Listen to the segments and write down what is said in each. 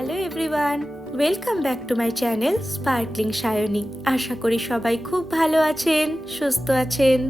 Hello everyone welcome back to my channel sparkling Sayani আশা করি সবাই খুব ভালো আছেন সুস্থ আছেন।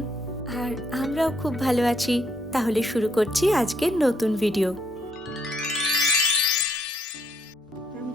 আর আমরাও খুব ভালো আছি। তাহলে শুরু করছি আজকের নতুন ভিডিও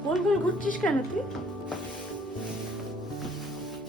গোল গোল ঘুরছিস কেন তুই?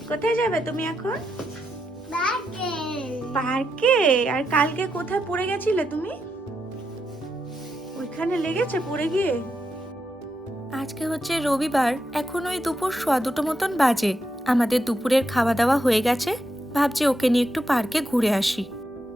কোথায় যাবে তুমি এখন? পার্কে? আর কালকে কোথায় পড়ে গেছিলে তুমি? ওইখানে লেগেছে পড়ে গিয়ে? আজকে হচ্ছে রবিবার এখন ওই দুপুর সোয়া দুটো মতন বাজে। আমাদের দুপুরের খাওয়া দাওয়া হয়ে গেছে ভাবছি ওকে নিয়ে একটু পার্কে ঘুরে আসি।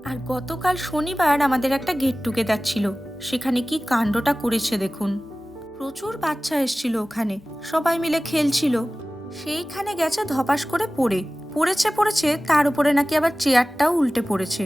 আর গতকাল শনিবার আমাদের একটা গেট টুগেদার ছিল সেখানে কি কাণ্ডটা করেছে দেখুন। প্রচুর বাচ্চা এসছিল ওখানে সবাই মিলে খেলছিল। সেইখানে গেছে ধপাস করে পড়ে পড়েছে পড়েছে তার উপরে নাকি আবার চেয়ারটাও উল্টে পড়েছে।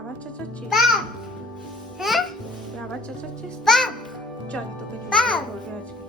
আবার চেঁচাচ্ছিস? আবার চেঁচাচ্ছিস? চল তোকে ধরবে আজকে।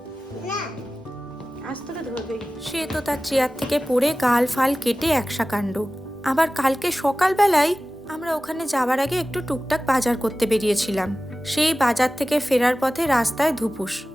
আজ তোকে ধরবে সে তো তার চেয়ার থেকে পড়ে গাল ফাল কেটে একসা কাণ্ড। আবার কালকে সকালবেলায় আমরা ওখানে যাবার আগে একটু টুকটাক বাজার করতে বেরিয়েছিলাম। সেই বাজার থেকে ফেরার পথে রাস্তায় ধুপুস।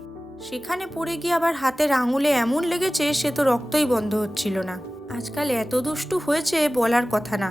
সেখানে পড়ে গিয়ে আবার হাতের আঙুলে এমন লেগেছে সে তো রক্তই বন্ধ হচ্ছিল না। আজকাল এত দুষ্টু হয়েছে বলার কথা না।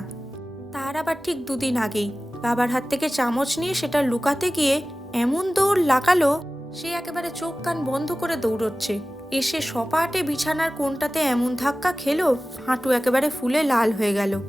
তার আবার ঠিক দুদিন আগেই বাবার হাত থেকে চামচ নিয়ে সেটা লুকাতে গিয়ে এমন দৌড় লাগালো সে একেবারে চোখ কান বন্ধ করে দৌড়চ্ছে। এসে সপাটে বিছানার কোনটাতে এমন ধাক্কা খেলো, হাঁটু একেবারে ফুলে লাল হয়ে গেল।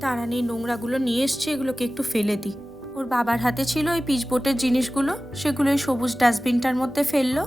তারানি নোংরাগুলো নিয়ে এসছে, এগুলোকে একটু ফেলে দিই। ওর বাবার হাতে ছিল ওই পিচবোর্ডের জিনিসগুলো, সেগুলো ওই সবুজ ডাস্টবিনটার মধ্যে ফেলল।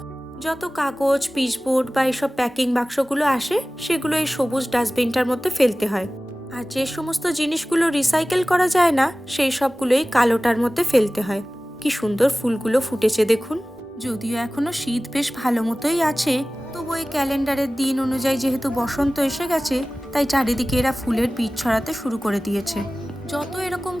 যত কাগজ, পিচবোর্ড বা এইসব প্যাকিং বাক্সগুলো আসে, সেগুলো এই সবুজ ডাস্টবিনটার মধ্যে ফেলতে হয়। আর যে সমস্ত জিনিসগুলো রিসাইকেল করা যায় না, সেই সবগুলোই কালোটার মধ্যে ফেলতে হয়। কি সুন্দর ফুলগুলো ফুটেছে দেখুন। যদিও এখনও শীত বেশ ভালো মতোই আছে, তবু এই ক্যালেন্ডারের দিন অনুযায়ী যেহেতু বসন্ত এসে গেছে, তাই চারিদিকে এরা ফুলের বীজ ছড়াতে শুরু করে দিয়েছে। যত এরকম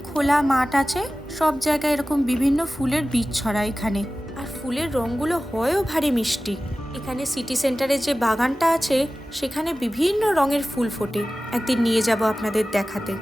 খোলা মাঠ আছে, সব জায়গায় এরকম বিভিন্ন ফুলের বীজ ছড়া এখানে। আর ফুলের রঙগুলো হয়ও ভারী মিষ্টি। এখানে সিটি সেন্টারে যে বাগানটা আছে, সেখানে বিভিন্ন রঙের ফুল ফোটে। একদিন নিয়ে যাব আপনাদের দেখাতে।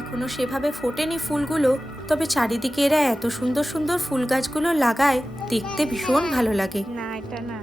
এখনও সেভাবে ফোটেনি ফুলগুলো তবে চারিদিকে এরা এত সুন্দর সুন্দর ফুল গাছগুলো লাগায় দেখতে ভীষণ ভালো লাগে। না এটা না।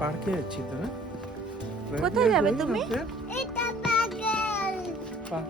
পার্কে যাচ্ছি তো না? কোথায় যাবে তুমি?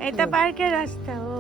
এটা পার্কের রাস্তা ও।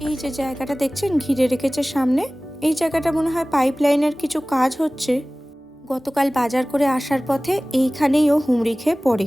এই যে জায়গাটা দেখছেন ঘিরে রেখেছে সামনে? এই জায়গাটা মনে হয় পাইপ লাইনের কিছু কাজ হচ্ছে। গতকাল বাজার করে আসার পথে এইখানেই ও হুমড়ি খেয়ে পড়ে।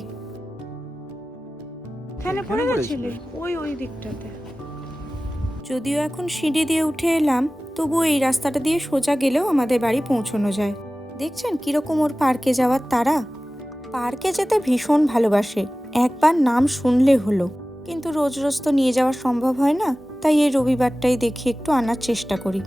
পড়ে? ওই ওই দিকটাতে। যদিও এখন সিঁড়ি দিয়ে উঠে এলাম তবুও এই রাস্তাটা দিয়ে সোজা গেলেও আমাদের বাড়ি পৌঁছানো যায়। দেখছেন কীরকম ওর পার্কে যাওয়ার তারা? পার্কে যেতে ভীষণ ভালোবাসে একবার নাম শুনলে হলো। কিন্তু রোজ রোজ তো নিয়ে যাওয়া সম্ভব হয় না তাই এই রবিবারটাই দেখি একটু আনার চেষ্টা করি।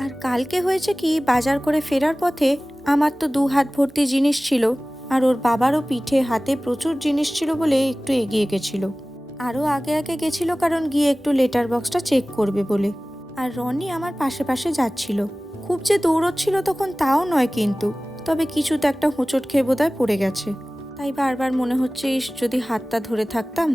আর কালকে হয়েছে কি বাজার করে ফেরার পথে আমার তো দু হাত ভর্তি জিনিস ছিল আর ওর বাবারও পিঠে হাতে প্রচুর জিনিস ছিল বলে একটু এগিয়ে গেছিল। আরও আগে আগে গেছিল কারণ গিয়ে একটু লেটার বক্সটা চেক করবে বলে। আর রনি আমার পাশে পাশে যাচ্ছিল। খুব যে দৌড়চ্ছিল তখন তাও নয় কিন্তু, তবে কিছু তো একটা হোঁচট খেয়ে বোধহয় পড়ে গেছে। তাই বারবার মনে হচ্ছে, ইস, যদি হাতটা ধরে থাকতাম,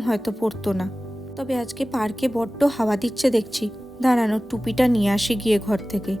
হয়তো পড়তো না। তবে আজকে পার্কে বড্ড হাওয়া দিচ্ছে দেখছি। দাঁড়ানোর টুপিটা নিয়ে আসি গিয়ে ঘর থেকে।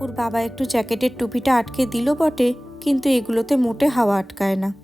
ওর বাবা একটু জ্যাকেটের টুপিটা আটকে দিল বটে কিন্তু এগুলোতে মোটে হাওয়া আটকায় না।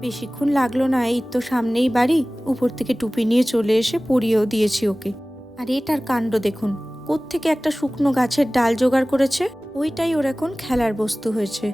বেশিক্ষণ লাগল না, এই তো সামনেই বাড়ি। উপর থেকে টুপি নিয়ে চলে এসে পরিয়েও দিয়েছি ওকে। আর, এটার কাণ্ড দেখুন। কোত্থেকে একটা শুকনো গাছের ডাল জোগাড় করেছে? ওইটাই ওর এখন খেলার বস্তু হয়েছে।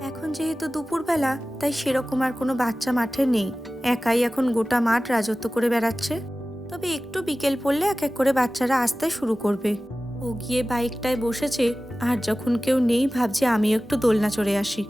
এখন যেহেতু দুপুরবেলা, তাই সেরকম আর কোনো বাচ্চা মাঠে নেই। একাই এখন গোটা মাঠ রাজত্ব করে বেড়াচ্ছে। তবে একটু বিকেল পড়লে এক এক করে বাচ্চারা আসতে শুরু করবে। ও গিয়ে বাইকটায় বসেছে, আর যখন কেউ নেই ভাবছে আমি একটু দোলনা চড়ে আসি।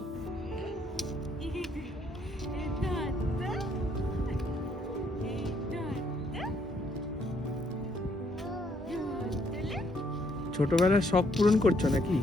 ছোটবেলার শখ পূরণ করছ নাকি?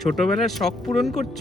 ছোটবেলার শখ পূরণ করছ?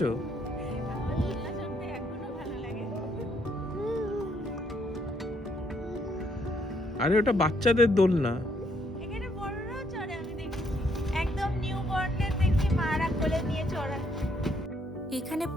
আরে ওটা বাচ্চাদের দোল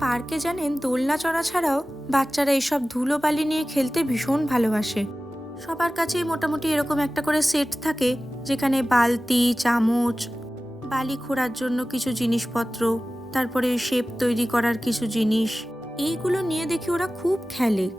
পার্কে জানেন দোলনা চড়া ছাড়াও বাচ্চারা এইসব ধুলোবালি নিয়ে খেলতে ভীষণ ভালোবাসে। সবার কাছেই মোটামুটি এরকম একটা করে সেট থাকে, যেখানে বালতি, চামচ, বালি খোঁড়ার জন্য কিছু জিনিসপত্র, তারপরে শেপ তৈরি করার কিছু জিনিস, এইগুলো নিয়ে দেখি ওরা খুব খেলে।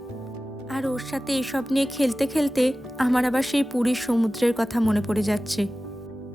আর ওর সাথে এসব নিয়ে খেলতে খেলতে আমার আবার সেই পুরীর সমুদ্রের কথা মনে পড়ে যাচ্ছে।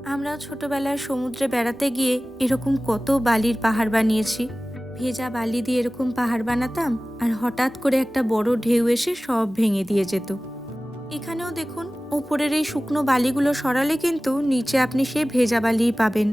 আমরা ছোটবেলায় সমুদ্রে বেড়াতে গিয়ে এরকম কত বালির পাহাড় বানিয়েছি। ভেজা বালি দিয়ে এরকম পাহাড় বানাতাম আর হঠাৎ করে একটা বড় ঢেউ এসে সব ভেঙে দিয়ে যেত। এখানেও দেখুন, উপরের এই শুকনো বালিগুলো সরালে কিন্তু নিচে আপনি সেই ভেজা বালিই পাবেন।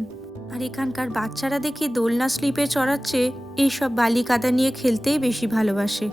আর এখানকার বাচ্চারা দেখি দোলনা স্লিপে চড়াচ্ছে, এইসব বালি কাদা নিয়ে খেলতেই বেশি ভালোবাসে।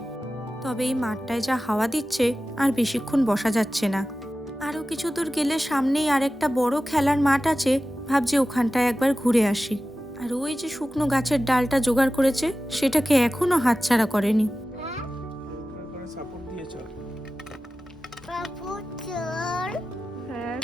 তবে এই মাঠটায় যা হাওয়া দিচ্ছে আর বেশিক্ষণ বসা যাচ্ছে না। আরও কিছু দূর গেলে সামনেই আরেকটা বড় খেলার মাঠ আছে, ভাবছি ওখানটায় একবার ঘুরে আসি। আর ওই যে শুকনো গাছের ডালটা জোগাড় করেছে সেটাকে এখনও হাতছাড়া করেনি। চল। হ্যাঁ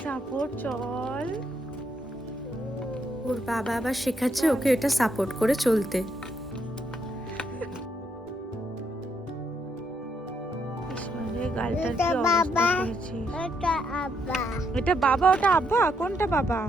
ওর বাবা আবার শেখাচ্ছে ওকে এটা সাপোর্ট করে চলতে। আব্বা। এটা বাবা ওটা আব্বা? কোনটা বাবা?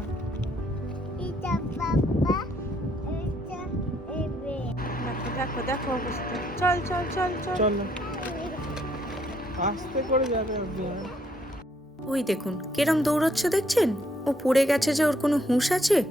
দেখো দেখো অবস্থা। চল চল চল চল। চল। আস্তে করে যাবে ওই দেখুন কেরম দৌড়চ্ছে দেখছেন? ও পড়ে গেছে যে ওর কোনো হুঁশ আছে?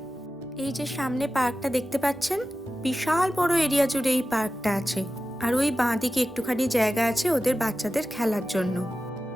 এই যে সামনে পার্কটা দেখতে পাচ্ছেন বিশাল বড় এরিয়া জুড়ে এই পার্কটা আছে। আর ওই বাঁ দিকে একটুখানি জায়গা আছে ওদের বাচ্চাদের খেলার জন্য।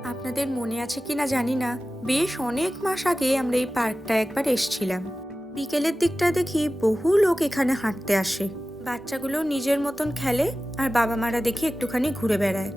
আপনাদের মনে আছে কিনা জানি না। বেশ অনেক মাস আগে আমরা এই পার্কটা একবার এসছিলাম। বিকেলের দিকটা দেখি বহু লোক এখানে হাঁটতে আসে। বাচ্চাগুলো নিজের মতন খেলে আর বাবা মারা দেখি একটুখানি ঘুরে বেড়ায়।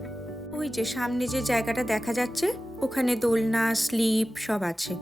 ওই যে সামনে যে জায়গাটা দেখা যাচ্ছে, ওখানে দোলনা, স্লিপ সব আছে।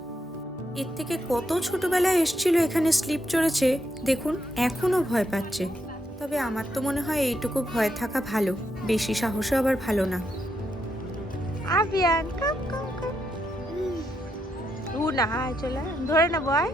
এর থেকে কত ছোটবেলায় এসছিল এখানে স্লিপ চড়েছে, দেখুন, এখনও ভয় পাচ্ছে। তবে আমার তো মনে হয় এইটুকু ভয় থাকা ভালো, বেশি সাহসও আবার ভালো না। আবিয়ান কাম কাম কাম। উ না চলে ধরে নেব আয়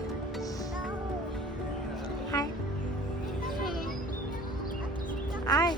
আয়।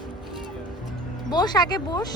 বস আগে বস।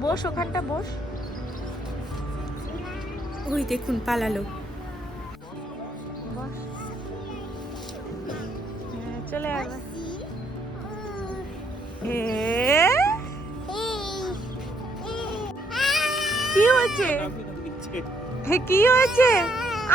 বস ওখানটা বস। ওই দেখুন পালালো। হ্যাঁ, চলে। এ? কি হয়েছে? হে, কি হয়েছে?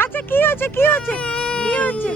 আচ্ছা কি হয়েছে? কি হয়েছে? কি হয়েছে?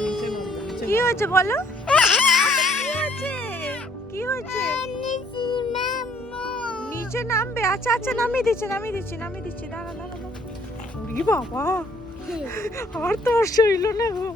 কি হয়েছে বলো? নিচে নামবে। আচ্ছা আচ্ছা নামিয়ে দিচ্ছি নামিয়ে দিচ্ছি নামিয়ে দিচ্ছি। দাঁড়া দাঁড়া দাঁড়া। ওরে বাবা! আর তো আর শরীর না গো।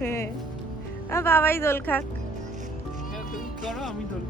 হ্যাঁ। বাবাই দোল খাক। আমি দোল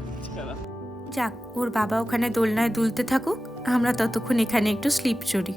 যাক ওর বাবা ওখানে দোলনায় দুলতে থাকুক আমরা ততক্ষণ এখানে একটু স্লিপ চড়ি।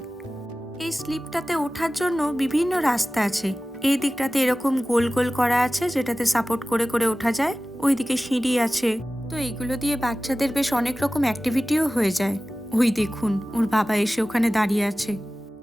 এই স্লিপটাতে ওঠার জন্য বিভিন্ন রাস্তা আছে। এই দিকটাতে এরকম গোল গোল করা আছে যেটাতে সাপোর্ট করে করে ওঠা যায়। ওইদিকে সিঁড়ি আছে। তো এইগুলো দিয়ে বাচ্চাদের বেশ অনেক রকম অ্যাক্টিভিটিও হয়ে যায়। ওই দেখুন, ওর বাবা এসে ওখানে দাঁড়িয়ে আছে।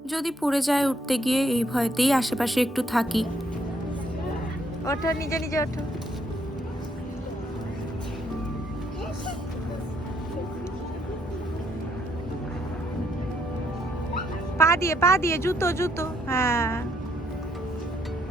যদি পড়ে যায় উঠতে গিয়ে, এই ভয়তেই আশেপাশে একটু থাকি। ওঠো, নিজে নিজে ওঠো। পা দিয়ে পা দিয়ে, জুতো জুতো। হ্যাঁ।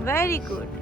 ভেরি গুড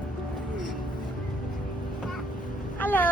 হ্যালো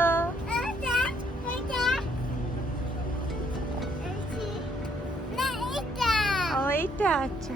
ও এইটা আচ্ছা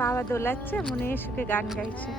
বাবা দোলাচ্ছে মনে সুখে গান গাইছে।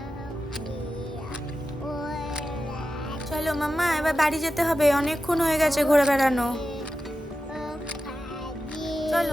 চলো মাম্মা এবার বাড়ি যেতে হবে। অনেকক্ষণ হয়ে গেছে ঘুরে বেড়ানো।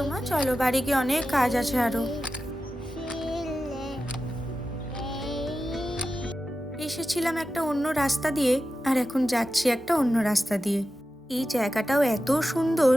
চলো মা, চলো বাড়ি গিয়ে অনেক কাজ আছে আরও। এসেছিলাম একটা অন্য রাস্তা দিয়ে, আর এখন যাচ্ছি একটা অন্য রাস্তা দিয়ে। এই জায়গাটাও এত সুন্দর।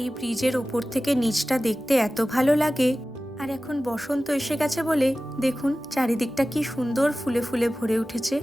এই ব্রিজের ওপর থেকে নিচটা দেখতে এত ভালো লাগে। আর এখন বসন্ত এসে গেছে বলে, দেখুন চারিদিকটা কি সুন্দর ফুলে ফুলে ভরে উঠেছে।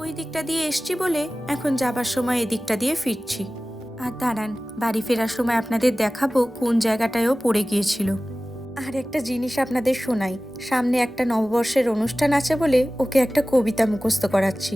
ওই দিকটা দিয়ে এসছি বলে, এখন যাবার সময় এদিকটা দিয়ে ফিরছি। আর দাঁড়ান বাড়ি ফেরার সময় আপনাদের দেখাবো কোন জায়গাটায়ও পড়ে গিয়েছিল। আর একটা জিনিস আপনাদের শোনাই সামনে একটা নববর্ষের অনুষ্ঠান আছে বলে ওকে একটা কবিতা মুখস্থ করাচ্ছি।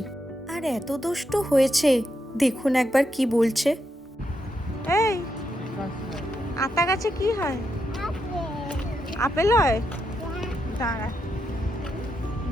আর এত দুষ্ট হয়েছে দেখুন একবার কি বলছে। এই আতা গাছে কি হয়? আপেল হয়? দাঁড়া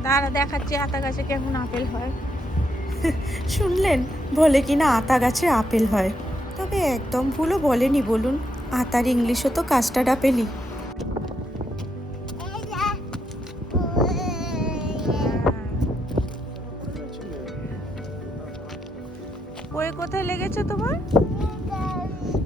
দাঁড়া দেখাচ্ছি আতা গাছে কেমন আপেল হয়। শুনলেন বলে কিনা আতা গাছে আপেল হয়। তবে একদম ভুলও বলেনি বলুন। আতার ইংলিশও তো কাস্টার্ড আপেলই ওই কোথায় লেগেছে তোমার?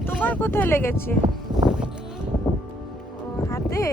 তোমার কোথায় লেগেছে? ও, হাতে?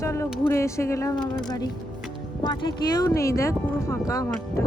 চলো, ঘুরে এসে গেলাম আমার বাড়ি। মাঠে কেউ নেই, দেখ পুরো ফাঁকা মাঠটা।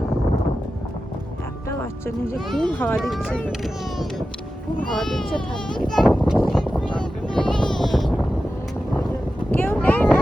একটা বাচ্চা নেই যে খুব হাওয়া দিচ্ছে। খুব হাওয়া দিচ্ছে থাকবে কেউ নেই না?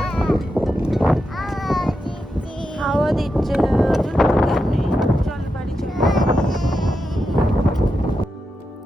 হাওয়া দিচ্ছে।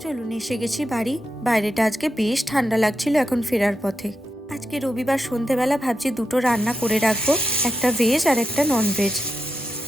চলুন, এসে গেছি বাড়ি। বাইরেটা আজকে বেশ ঠান্ডা লাগছিল, এখন ফেরার পথে। আজকে রবিবার সন্ধেবেলা ভাবছি দুটো রান্না করে রাখব, একটা ভেজ আর একটা নন ভেজ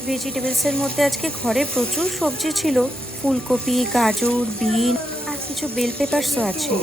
ভেজিটেবলসের মধ্যে আজকে ঘরে প্রচুর সবজি ছিল, ফুলকপি, গাজর, বিন আর কিছু বেল পেপারসও আছে।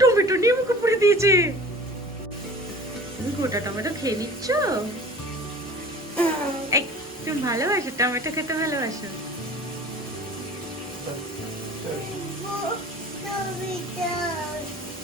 টমেটো নিয়ে দিয়েছে। তুমি গোটা টমেটো খেয়ে ভালোবাসো, টমেটো খেতে ভালোবাসো।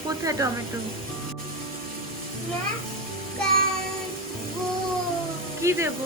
কোথায় টমেটো? কি দেব?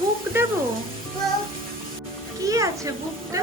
বুক দেব? কি আছে বুকটা?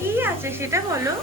কি আছে সেটা বলো।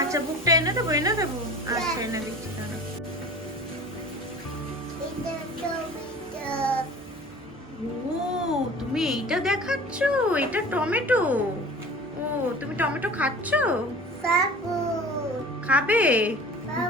আচ্ছা বুকটা এনে দেবো এনে দেবো। আচ্ছা এনে দিচ্ছি। এইটা দেখাচ্ছ? এটা টমেটো। ও তুমি টমেটো খাচ্ছ? খাবে?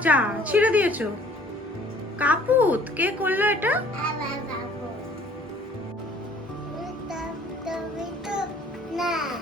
যা ছিঁড়ে দিয়েছ। কাপুত কে করল এটা?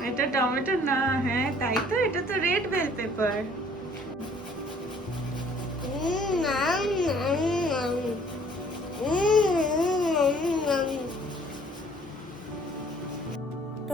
এটা টমেটো না হ্যাঁ তাই তো এটা তো রেড বেল পেপার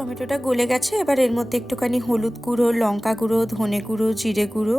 টমেটোটা গলে গেছে, এবার এর মধ্যে একটুখানি হলুদ গুঁড়ো, লঙ্কা গুঁড়ো, ধনে গুঁড়ো, জিরে গুঁড়ো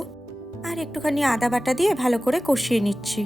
আর একটুখানি আদা বাটা দিয়ে ভালো করে কষিয়ে নিচ্ছি।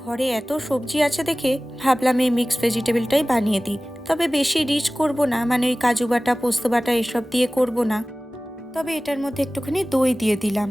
ঘরে এত সবজি আছে দেখে ভাবলাম এই মিক্স ভেজিটেবলটাই বানিয়ে দিই। তবে বেশি রিচ করব না মানে ওই কাজু বাটা, পোস্ত বাটা এসব দিয়ে করব না। তবে এটার মধ্যে একটুখানি দই দিয়ে দিলাম।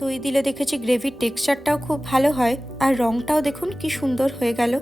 দই দিলে দেখেছি গ্রেভির টেক্সচারটাও খুব ভালো হয় আর রঙটাও দেখুন কি সুন্দর হয়ে গেল।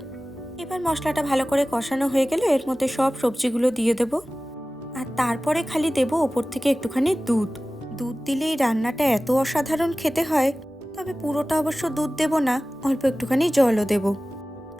এবার মশলাটা ভালো করে কষানো হয়ে গেলে এর মধ্যে সব সবজিগুলো দিয়ে দেবো। আর তারপরে খালি দেবো ওপর থেকে একটুখানি দুধ। দুধ দিলে এই রান্নাটা এত অসাধারণ খেতে হয়, তবে পুরোটা অবশ্য দুধ দেবো না, অল্প একটুখানি জলও দেবো।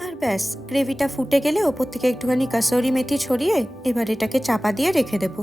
আর ব্যাস, গ্রেভিটা ফুটে গেলে ওপর থেকে একটুখানি কাসৌরি মেথি ছড়িয়ে এবার এটাকে চাপা দিয়ে রেখে দেবো।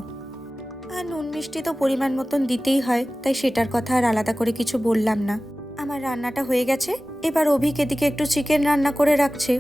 আর নুন মিষ্টি তো পরিমাণ মতন দিতেই হয়, তাই সেটার কথা আর আলাদা করে কিছু বললাম না। আমার রান্নাটা হয়ে গেছে, এবার অভিক এদিকে একটু চিকেন রান্না করে রাখছে।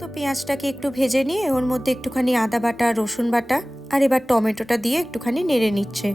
তো পেঁয়াজটাকে একটু ভেজে নিয়ে ওর মধ্যে একটুখানি আদা বাটা, রসুন বাটা আর এবার টমেটোটা দিয়ে একটুখানি নেড়ে নিচ্ছে।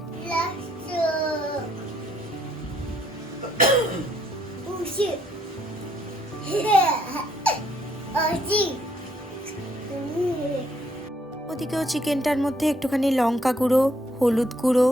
ওদিকেও চিকেনটার মধ্যে একটুখানি লঙ্কা গুঁড়ো, হলুদ গুঁড়ো,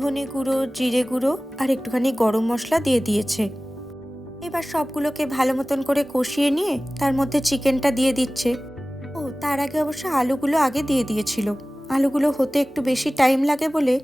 ধনে গুঁড়ো, জিরে গুঁড়ো আর একটুখানি গরম মশলা দিয়ে দিয়েছে। এবার সবগুলোকে ভালো মতন করে কষিয়ে নিয়ে তার মধ্যে চিকেনটা দিয়ে দিচ্ছে। ও, তার আগে অবশ্য আলুগুলো আগে দিয়ে দিয়েছিল। আলুগুলো হতে একটু বেশি টাইম লাগে বলে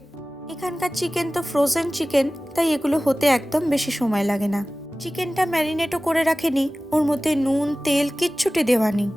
এখানকার চিকেন তো ফ্রোজেন চিকেন, তাই এগুলো হতে একদম বেশি সময় লাগে না। চিকেনটা ম্যারিনেটও করে রাখেনি, ওর মধ্যে নুন, তেল কিচ্ছুটি দেওয়া নেই।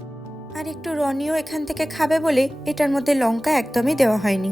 আর একটু রনিও এখান থেকে খাবে বলে এটার মধ্যে লঙ্কা একদমই দেওয়া হয়নি।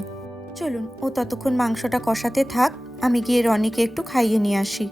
চলুন, ও ততক্ষণ মাংসটা কষাতে থাক, আমি গিয়ে রনিকে একটু খাইয়ে নিয়ে আসি।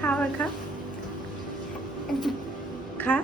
খা। খা।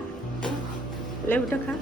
লেবুটা খা।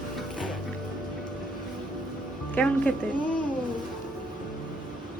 কেমন খেতে?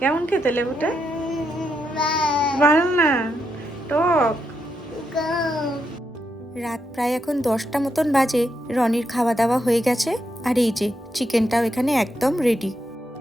কেমন খেতে লেবুটা? ভালো না। টক। রাত প্রায় এখন দশটা মতন বাজে, রনির খাওয়া দাওয়া হয়ে গেছে, আর এই যে, চিকেনটাও এখানে একদম রেডি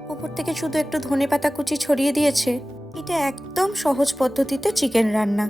ওপর থেকে শুধু একটু ধনে পাতা কুচি ছড়িয়ে দিয়েছে। এটা একদম সহজ পদ্ধতিতে চিকেন রান্না।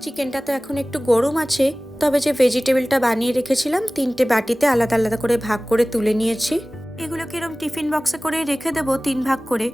চিকেনটা তো এখন একটু গরম আছে, তবে যে ভেজিটেবলটা বানিয়ে রেখেছিলাম, তিনটে বাটিতে আলাদা আলাদা করে ভাগ করে তুলে নিয়েছি। এগুলোকে এরম টিফিন বক্সে করে রেখে দেবো তিন ভাগ করে?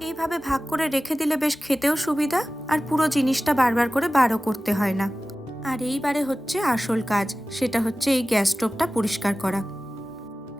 এইভাবে ভাগ করে রেখে দিলে বেশ খেতেও সুবিধা, আর পুরো জিনিসটা বারবার করে বারো করতে হয় না। আর এইবারে হচ্ছে আসল কাজ, সেটা হচ্ছে এই গ্যাস স্টোভটা পরিষ্কার করা।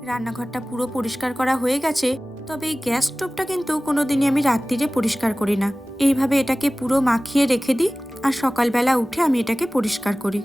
রান্নাঘরটা পুরো পরিষ্কার করা হয়ে গেছে, তবে এই গ্যাস স্টোভটা কিন্তু কোনোদিনই আমি রাত্রিরে পরিষ্কার করি না। এইভাবে এটাকে পুরো মাখিয়ে রেখে দিই, আর সকালবেলা উঠে আমি এটাকে পরিষ্কার করি।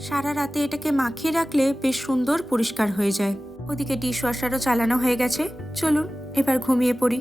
সারা রাতে এটাকে মাখিয়ে রাখলে বেশ সুন্দর পরিষ্কার হয়ে যায়। ওদিকে ডিশ ওয়াশারও চালানো হয়ে গেছে। চলুন, এবার ঘুমিয়ে পড়ি।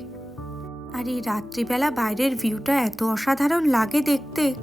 আর এই রাত্রিবেলা বাইরের ভিউটা এত অসাধারণ লাগে দেখতে।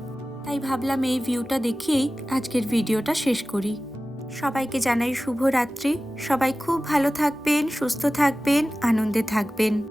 তাই ভাবলাম এই ভিউটা দেখিয়েই আজকের ভিডিওটা শেষ করি। সবাইকে জানাই শুভ রাত্রি সবাই খুব ভালো থাকবেন, সুস্থ থাকবেন, আনন্দে থাকবেন।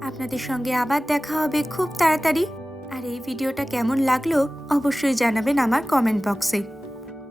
আপনাদের সঙ্গে আবার দেখা হবে খুব তাড়াতাড়ি। আর এই ভিডিওটা কেমন লাগল অবশ্যই জানাবেন আমার কমেন্ট বক্সে।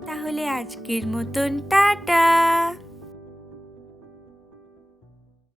তাহলে আজকের মতন টাটা!